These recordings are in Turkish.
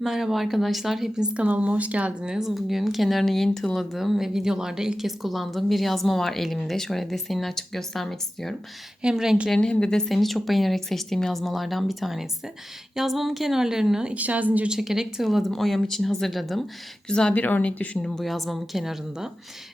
Merhaba arkadaşlar, hepiniz kanalıma hoş geldiniz. Bugün kenarını yeni tığladığım ve videolarda ilk kez kullandığım bir yazma var elimde. Şöyle desenini açıp göstermek istiyorum. Hem renklerini hem de desenini çok beğenerek seçtiğim yazmalardan bir tanesi. Yazmamın kenarlarını ikişer zincir çekerek tığladım, oyam için hazırladım. Güzel bir örnek düşündüm bu yazmamın kenarında.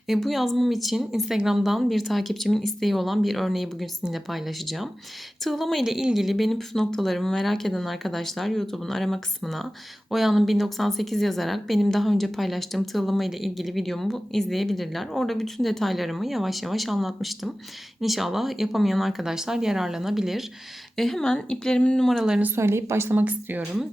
E, bu yazmam için Instagram'dan bir takipçimin isteği olan bir örneği bugün sizinle paylaşacağım. Tığlama ile ilgili benim püf noktalarımı merak eden arkadaşlar YouTube'un arama kısmına Oya'nın 1098 yazarak benim daha önce paylaştığım tığlama ile ilgili videomu izleyebilirler. Orada bütün detaylarımı yavaş yavaş anlatmıştım. İnşallah yapamayan arkadaşlar yararlanabilir. E hemen iplerimin numaralarını söyleyip başlamak istiyorum.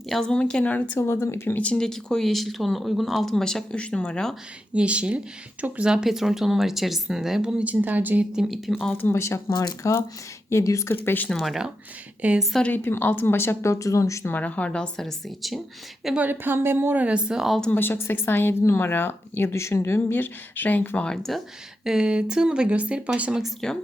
Yazmamın kenarını tığladım. İpim içindeki koyu yeşil tonuna uygun altın başak 3 numara yeşil. Çok güzel petrol tonu var içerisinde. Bunun için tercih ettiğim ipim altın başak marka 745 numara. Ee, sarı ipim altın başak 413 numara hardal sarısı için. Ve böyle pembe mor arası altın başak 87 numarayı düşündüğüm bir renk vardı. Ee, tığımı da gösterip başlamak istiyorum.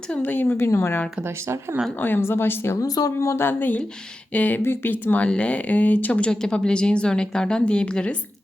Tığım da 21 numara arkadaşlar. Hemen oyamıza başlayalım. Zor bir model değil. Ee, büyük bir ihtimalle e, çabucak yapabileceğiniz örneklerden diyebiliriz.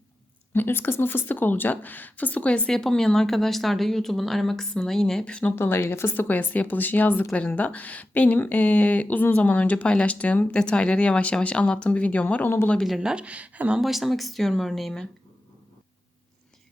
Üst kısmı fıstık olacak. Fıstık oyası yapamayan arkadaşlar da YouTube'un arama kısmına yine püf noktalarıyla fıstık oyası yapılışı yazdıklarında benim e, uzun zaman önce paylaştığım detayları yavaş yavaş anlattığım bir videom var. Onu bulabilirler. Hemen başlamak istiyorum örneğime.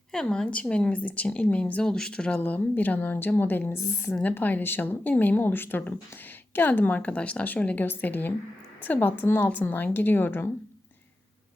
Hemen çimenimiz için ilmeğimizi oluşturalım. Bir an önce modelimizi sizinle paylaşalım. İlmeğimi oluşturdum. Geldim arkadaşlar şöyle göstereyim. Tığ battının altından giriyorum.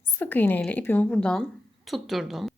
Sık iğne ile ipimi buradan tutturdum.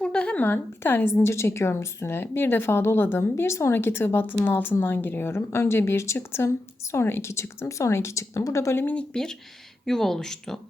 Burada hemen bir tane zincir çekiyorum üstüne. Bir defa doladım. Bir sonraki tığ battının altından giriyorum. Önce bir çıktım. Sonra iki çıktım. Sonra iki çıktım. Burada böyle minik bir yuva oluştu.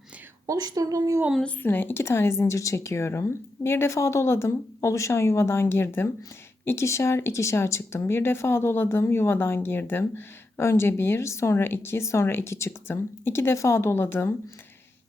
Oluşturduğum yuvamın üstüne iki tane zincir çekiyorum. Bir defa doladım. Oluşan yuvadan girdim. İkişer ikişer çıktım. Bir defa doladım. Yuvadan girdim. Önce bir, sonra iki, sonra iki çıktım. İki defa doladım.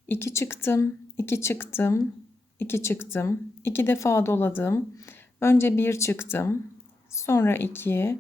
İki çıktım, iki çıktım, 2 çıktım. 2 defa doladım. Önce 1 çıktım. Sonra 2.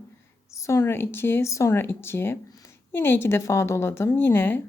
Sonra 2. Sonra 2. Yine 2 defa doladım. Yine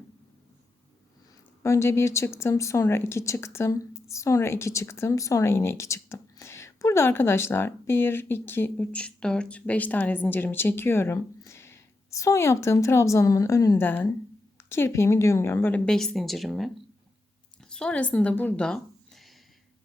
önce 1 çıktım. Sonra 2 çıktım. Sonra 2 çıktım. Sonra yine 2 çıktım. Burada arkadaşlar 1, 2, 3, 4, 5 tane zincirimi çekiyorum. Son yaptığım trabzanımın önünden kirpiğimi düğümlüyorum. Böyle 5 zincirimi. Sonrasında burada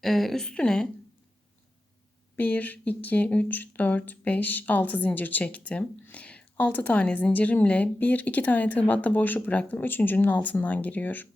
ee, üstüne 1, 2, 3, 4, 5, 6 zincir çektim. 6 tane zincirimle 1, 2 tane tığ batta boşluk bıraktım. Üçüncünün altından giriyorum.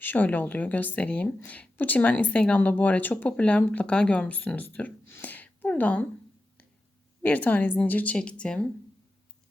Şöyle oluyor göstereyim. Bu çimen Instagram'da bu ara çok popüler mutlaka görmüşsünüzdür. Buradan bir tane zincir çektim.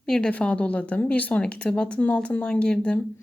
Bir defa doladım. Bir sonraki tığ altından girdim.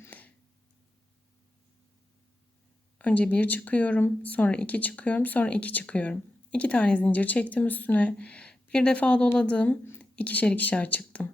Önce bir çıkıyorum, sonra iki çıkıyorum, sonra iki çıkıyorum. İki tane zincir çektim üstüne. Bir defa doladım, ikişer ikişer çıktım.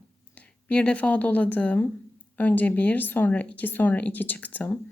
Bir defa doladım, önce bir, sonra iki, sonra iki çıktım.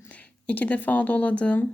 İki defa doladım,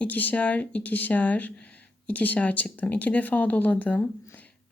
ikişer, ikişer, ikişer çıktım. İki defa doladım.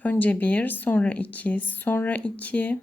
Önce bir, sonra iki, sonra iki,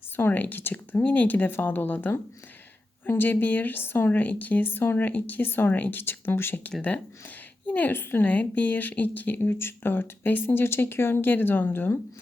sonra iki çıktım. Yine iki defa doladım. Önce bir, sonra iki, sonra iki, sonra iki çıktım bu şekilde. Yine üstüne 1, 2, 3, 4, 5 zincir çekiyorum. Geri döndüm.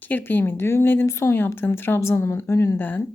Kirpiğimi düğümledim. Son yaptığım trabzanımın önünden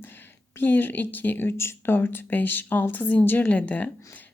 1, 2, 3, 4, 5, 6 zincirle de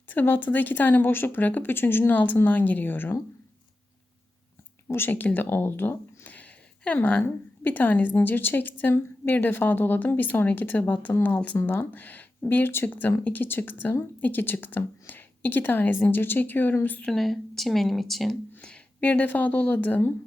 tığ battıda 2 tane boşluk bırakıp üçüncünün altından giriyorum. Bu şekilde oldu. Hemen bir tane zincir çektim. Bir defa doladım. Bir sonraki tığ battının altından bir çıktım, iki çıktım, iki çıktım. İki tane zincir çekiyorum üstüne çimenim için. Bir defa doladım.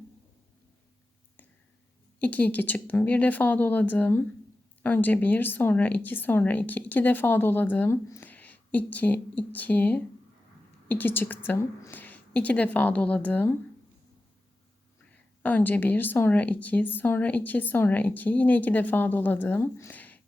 2 2 çıktım. Bir defa doladım. Önce bir, sonra iki, sonra iki. İki defa doladım. 2 2 2 çıktım. İki defa doladım. Önce bir, sonra iki, sonra iki, sonra iki. Yine iki defa doladım.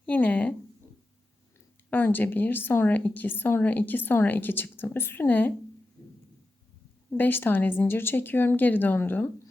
Yine Önce bir, sonra iki, sonra iki, sonra iki çıktım. Üstüne 5 tane zincir çekiyorum. Geri döndüm.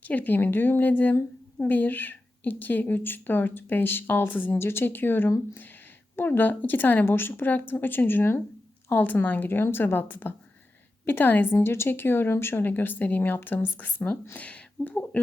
Kirpiğimi düğümledim. 1, 2, 3, 4, 5, 6 zincir çekiyorum. Burada iki tane boşluk bıraktım. Üçüncünün altından giriyorum tığ battıda. Bir tane zincir çekiyorum. Şöyle göstereyim yaptığımız kısmı. Bu e,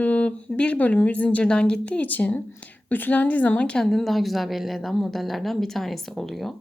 bir bölümü zincirden gittiği için ütülendiği zaman kendini daha güzel belli eden modellerden bir tanesi oluyor.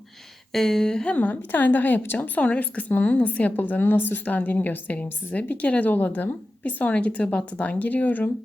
E, hemen bir tane daha yapacağım. Sonra üst kısmının nasıl yapıldığını, nasıl üstlendiğini göstereyim size. Bir kere doladım. Bir sonraki tığ battıdan giriyorum.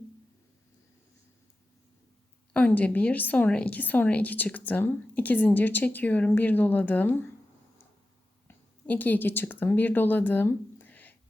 Önce bir, sonra iki, sonra iki çıktım. İki zincir çekiyorum. Bir doladım. 2 2 çıktım. 1 doladım.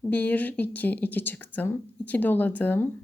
1 2 2 çıktım. 2 doladım.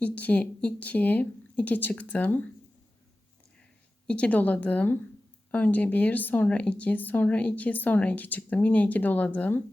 2 2 2 çıktım. 2 doladım. Önce 1, sonra 2, sonra 2, sonra 2 çıktım. Yine 2 doladım.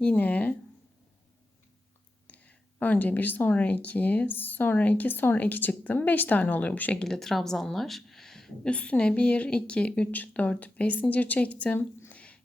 Yine önce 1, sonra 2, sonra 2, sonra 2 çıktım. 5 tane oluyor bu şekilde trabzanlar. Üstüne 1, 2, 3, 4, 5 zincir çektim.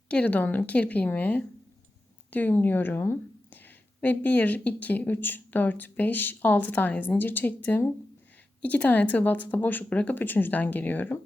Geri döndüm. Kirpiğimi düğümlüyorum. Ve 1, 2, 3, 4, 5, 6 tane zincir çektim. 2 tane tığ battıda boşluk bırakıp üçüncüden giriyorum.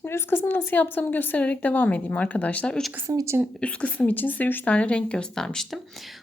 Şimdi üst kısmı nasıl yaptığımı göstererek devam edeyim arkadaşlar. Üç kısım için, üst kısım için size 3 tane renk göstermiştim.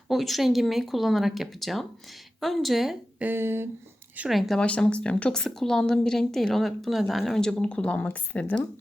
O 3 rengimi kullanarak yapacağım. Önce e, şu renkle başlamak istiyorum. Çok sık kullandığım bir renk değil. Ona, bu nedenle önce bunu kullanmak istedim.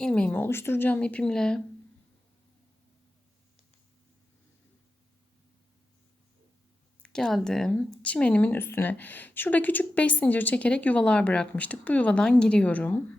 ilmeğimi oluşturacağım ipimle. Geldim çimenimin üstüne. Şurada küçük 5 zincir çekerek yuvalar bırakmıştık. Bu yuvadan giriyorum.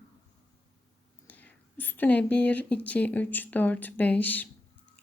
Üstüne 1, 2, 3, 4, 5,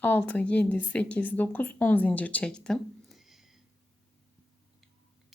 6, 7, 8, 9, 10 zincir çektim.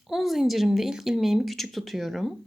10 zincirimde ilk ilmeğimi küçük tutuyorum.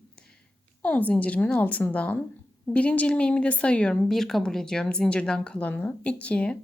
10 zincirimin altından Birinci ilmeğimi de sayıyorum. Bir kabul ediyorum zincirden kalanı. 2,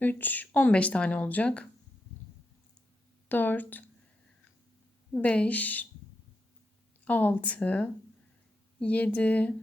3, 15 tane olacak. 4, 5, 6, 7,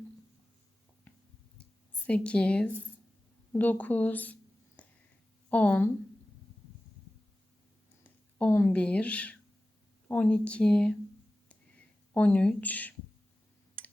8, 9, 10, 11, 12, 13,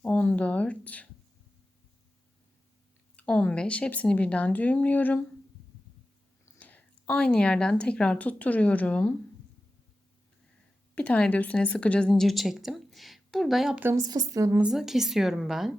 14, 15 hepsini birden düğümlüyorum. Aynı yerden tekrar tutturuyorum. Bir tane de üstüne sıkıca zincir çektim. Burada yaptığımız fıstığımızı kesiyorum ben.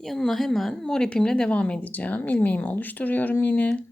Yanına hemen mor ipimle devam edeceğim. İlmeğimi oluşturuyorum yine.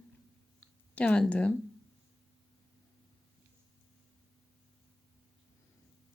Geldim.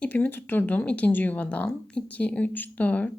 İpimi tutturdum ikinci yuvadan. 2, 3, 4,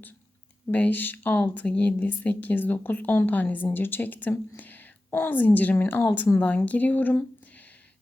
5, 6, 7, 8, 9, 10 tane zincir çektim. 10 zincirimin altından giriyorum.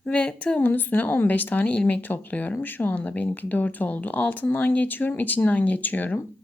Ve tığımın üstüne 15 tane ilmek topluyorum. Şu anda benimki 4 oldu. Altından geçiyorum, içinden geçiyorum.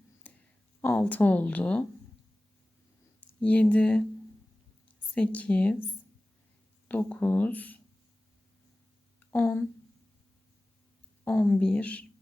6 oldu. 7, 8, 9, 10, 11,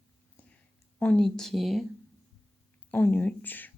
12, 13,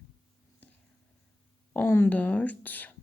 14,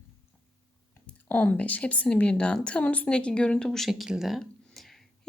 15 hepsini birden tığımın üstündeki görüntü bu şekilde.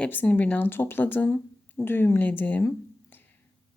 Hepsini birden topladım, düğümledim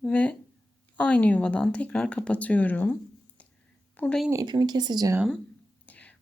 ve aynı yuvadan tekrar kapatıyorum. Burada yine ipimi keseceğim.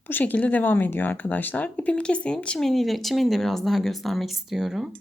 Bu şekilde devam ediyor arkadaşlar. İpimi keseyim. Çimeniyle, çimeni de biraz daha göstermek istiyorum.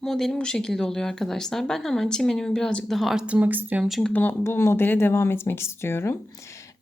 Modelim bu şekilde oluyor arkadaşlar. Ben hemen çimenimi birazcık daha arttırmak istiyorum. Çünkü buna, bu modele devam etmek istiyorum.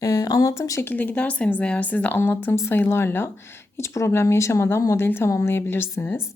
Ee, anlattığım şekilde giderseniz eğer siz de anlattığım sayılarla hiç problem yaşamadan modeli tamamlayabilirsiniz.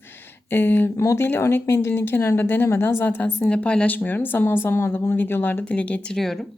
Ee, modeli örnek mendilinin kenarında denemeden zaten sizinle paylaşmıyorum. Zaman zaman da bunu videolarda dile getiriyorum.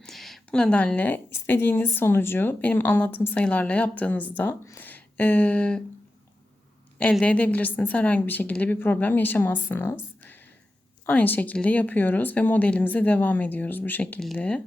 Bu nedenle istediğiniz sonucu benim anlattığım sayılarla yaptığınızda e, elde edebilirsiniz. Herhangi bir şekilde bir problem yaşamazsınız. Aynı şekilde yapıyoruz ve modelimize devam ediyoruz bu şekilde.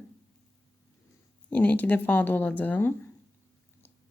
Yine iki defa doladım.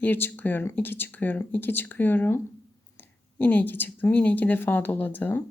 Bir çıkıyorum, iki çıkıyorum, iki çıkıyorum. Yine iki çıktım, yine iki defa doladım.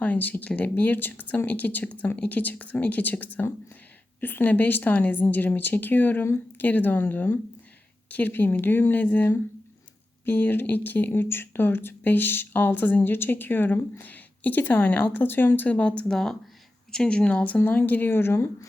Aynı şekilde bir çıktım, iki çıktım, iki çıktım, iki çıktım. Üstüne beş tane zincirimi çekiyorum. Geri döndüm. Kirpiğimi düğümledim. 1, 2, 3, 4, 5, 6 zincir çekiyorum. 2 tane atlatıyorum tığ battıda. Üçüncünün altından giriyorum.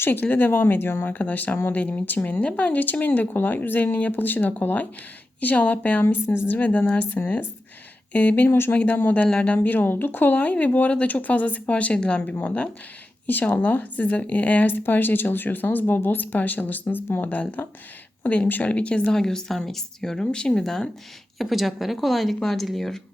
Bu şekilde devam ediyorum arkadaşlar modelimin çimenine. Bence çimeni de kolay. Üzerinin yapılışı da kolay. İnşallah beğenmişsinizdir ve denersiniz. Ee, benim hoşuma giden modellerden biri oldu. Kolay ve bu arada çok fazla sipariş edilen bir model. İnşallah siz de eğer siparişle çalışıyorsanız bol bol sipariş alırsınız bu modelden. Modelimi şöyle bir kez daha göstermek istiyorum. Şimdiden yapacaklara kolaylıklar diliyorum.